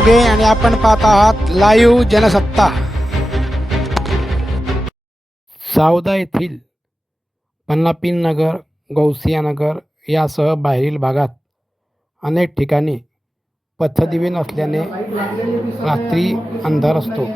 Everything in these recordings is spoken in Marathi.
मोगे आणि आपण पाहत आहात लाईव्ह जनसत्ता. सावदा येथील पन्नापिन नगर गौसिया नगर यासह बाहेरील भागात अनेक ठिकाणी पथदिवे नसल्याने रात्री अंधार असतो.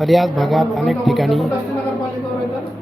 तर याच भागात अनेक ठिकाणी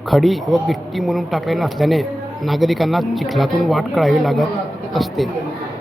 खडी व गिट्टी म्हणून टाकले नसल्याने नागरिकांना चिखलातून वाट कळावी लागत असते.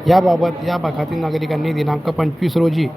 याबाबत या भागातील नागरिकांनी दिनांक पंचवीस रोजी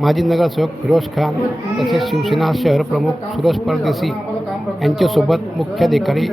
माजी नगरसेवक फिरोज खान तसेच शिवसेना शहर प्रमुख सुरज परदेशी यांच्यासोबत मुख्याधिकारी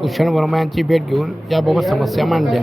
भूषण वर्मा यांची भेट घेऊन याबाबत समस्या मांडल्या.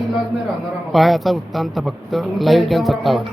पहायचा वृत्तांत फक्त लाईव्ह जनसत्तावर.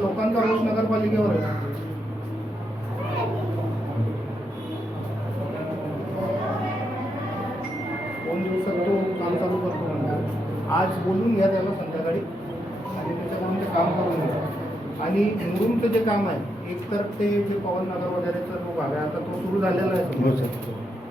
लोकांचा रोष नगरपालिकेवर दोन दिवसात तो काम चालू करतो आज बोलून घ्या त्याला संध्याकाळी. आणि त्याच्याकडून ते काम करून घ्या आणि मुरुमचं जे काम आहे एक तर ते जे पवन नगर वगैरेचा जो भाग आहे आता तो सुरू झालेला आहे.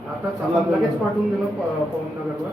आता आपण लगेच पाठवून दिलं प- पवन नगरला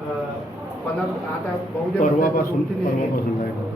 अं, पन्नास आता बहुजन.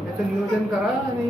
त्याचं नियोजन करा आणि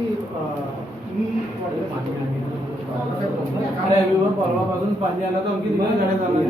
मी परवापासून पाणी आलं तर गाड्या चालणार?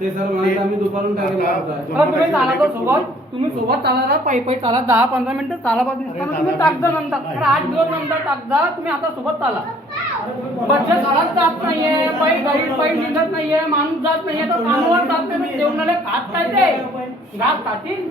ते सर म्हणाले आम्ही दुपारून तुम्ही चाला तर सोबत. तुम्ही सोबत चाला पायी पायी चाला. दहा पंधरा मिनिटं चाला पाच तुम्ही टाकता नंतर. आठ दिवस नंतर टाकता तुम्ही आता सोबत चाला. बच्चे शाळात जात नाहीये. पायी गाडी पायी निघत नाहीये. माणूस जात नाहीये. तर कामावर जात नाही. जेवणाला खात काय ते? घात खातील?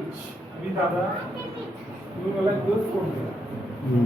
तुम्ही मला दिवस फोन केला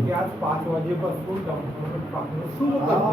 की आज पाच वाजेपासून डॉक्टर टाकणं सुरू करतो.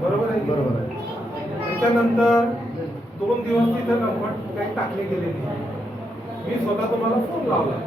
बरोबर आहे बरोबर? आहे. त्याच्यानंतर दोन दिवस तिथे नंबर काही टाकले गेले नाही. मी स्वतः तुम्हाला फोन लावला.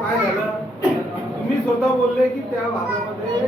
काय झालं? तुम्ही स्वतः बोलले की त्या भागामध्ये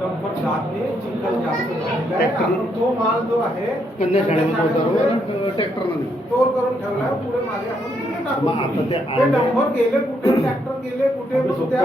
नंबर नाही चिखल जास्त तो माल जो आहे नाही. स्टोर करून ठेवला. पुढे मागे आपण मग आता ते ते डंपर गेले कुठे ट्रॅक्टर गेले कुठे मग त्या.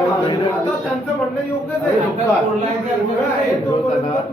आता त्यांचं म्हणणं योग्यच अरे आहे.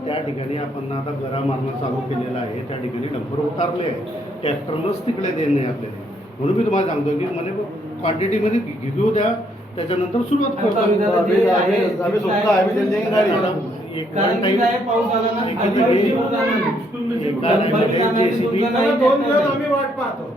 त्या ठिकाणी आपण आता गरा मारणं चालू केलेलं आहे. त्या ठिकाणी डंपर उतारले आहे ट्रॅक्टरनंच तिकडे देणे आपल्याला. म्हणून मी तुम्हाला सांगतो की मला क्वांटिटीमध्ये घेऊ द्या. त्याच्यानंतर सुरुवात आता करतो. आम्ही दादा जे आहे, आम्ही स्वतः आम्ही त्यांच्या गाडी आता एक कारण की काय पाऊस आला ना. एका खाली ठिकाणी- वरती वर जाणार. एका डंपर जाणार, JCB दुसरं त्याला काही दोन नाही. दिवस आम्ही वाट पाहतो.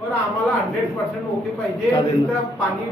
पण आम्हाला हंड्रेड पर्सेंट ओके पाहिजे. चालेल ना. नुसतं पाणी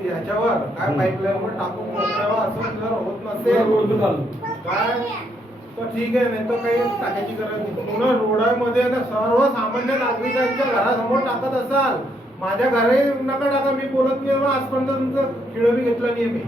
ह्याच्यावर काय हम्म. पाईपलाईनवर टाकून मोकळावं असं जर होत नसेल. काय? तर ठीक आहे नाही तर काही टाकायची गरज नाही. पुन्हा रोडामध्ये ना सर्वसामान्य नागरिकांच्या घरासमोर टाकत असाल माझ्या घरी नका टाका मी बोलत नाही. मग आजपर्यंत तुमचं खिळं बी घेतलं नाही मी.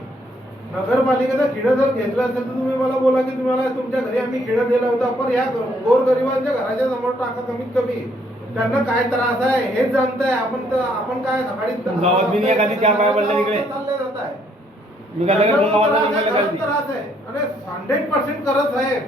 नगरपालिकेचा खिळं जर घेतलं असेल तर तुम्ही मला बोला की तुम्हाला तुमच्या घरी आम्ही खिळं दिलं होतं. पण या गोरगरिबांच्या घराच्या समोर टाका कमीत कमी. त्यांना काय त्रास आहे हेच जाणताय आपण तर आपण काय सकाळी गावात एखादी चार पाय पडल्या तिकडे. चालले जात आहे मी काय लगेच त्यांना गावाला त्रास आहे, निघायला खरंच पाहिजे. त्रास आहे. आणि हंड्रेड पर्सेंट करत आहे.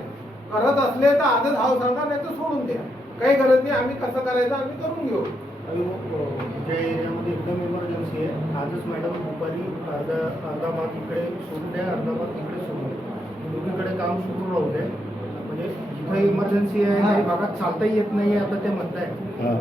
करत असले तर आजच हाव सांगा नाही तर सोडून द्या. काही गरज नाही आम्ही कसं करायचं आम्ही करून घेऊ. आमच्या एरियामध्ये एकदम इमर्जन्सी आहे. आजच मॅडम दुपारी अर्धा अर्धा भाग इकडे सोडून द्या अर्धा भाग इकडे सोडून द्या. दोन्हीकडे काम सुरू राहू द्या. म्हणजे जिथे इमर्जन्सी आहे काही भागात चालताही येत नाही आता ते हा. म्हणताय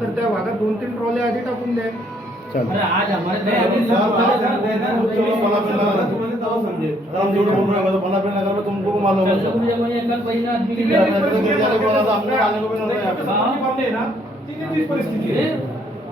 तर त्या भागात दोन तीन ट्रॉले आधी टाकून द्या हैं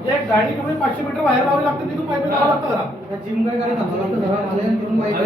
है गाडी कमी पाचशे मीटर बाहेर लावावी लागते तिथून पाईप लागतं जिम काय करायचं आपल्याला तर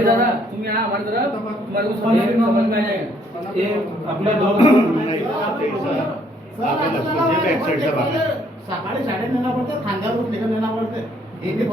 जरा हे आपल्या दोन है, म्हणजे. सकाळी शाळेत नेणार पडते खांद्यावर लेकर नेणार पडते ही ही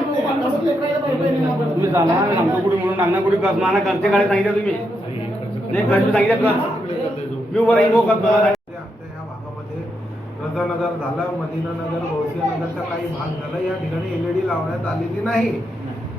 तुम्ही तुम्ही जाणार नामको कुठे म्हणून नागना कुठे कर मला घरचे गाडी सांगितलं तुम्ही. नाही घरचे सांगितलं कर. मी उभं राहील हो या भागामध्ये रजानगर झालं मदिनानगर नगरचा काही भाग झाला. या ठिकाणी एलईडी लावण्यात आलेली नाही.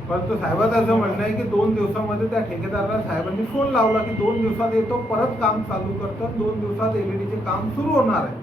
परंतु साहेबाचं असं म्हणणं आहे की दोन दिवसामध्ये त्या ठेकेदाराला साहेबांनी फोन लावला की दोन दिवसात येतो परत काम चालू करतात दोन दिवसात एलईडीचे काम सुरू होणार आहे.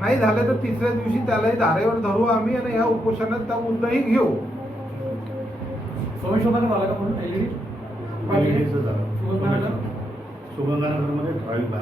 नाही झालं तर तिसऱ्या दिवशी त्यालाही धारेवर धरू आम्ही आणि या उपोषणात त्या मुद्दाही घेऊ. संशोधन झालं. का म्हणून एलईडी सुगंधानगरमध्ये ठराविक ही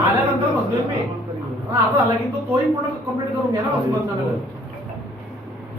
आल्यानंतर म्हणतोय मी. हा, अर्धा झाला की तो तोही पूर्ण कंप्लीट करून घ्या ना सुगंधानगर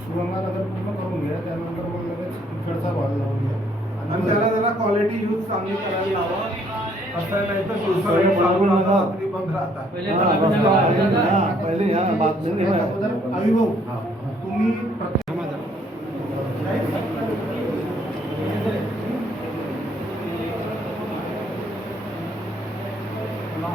सुगंधानगर पूर्ण करून घ्या त्यानंतर मग लगेच इकडचा भाग लावून घ्या. आणि त्याला जरा क्वालिटी यूज चांगली करायला लावा असायला इथं चालू राहतात. पहिले या बातमी अभिभाऊ तुम्ही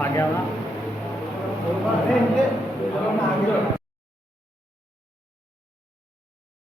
आगे आना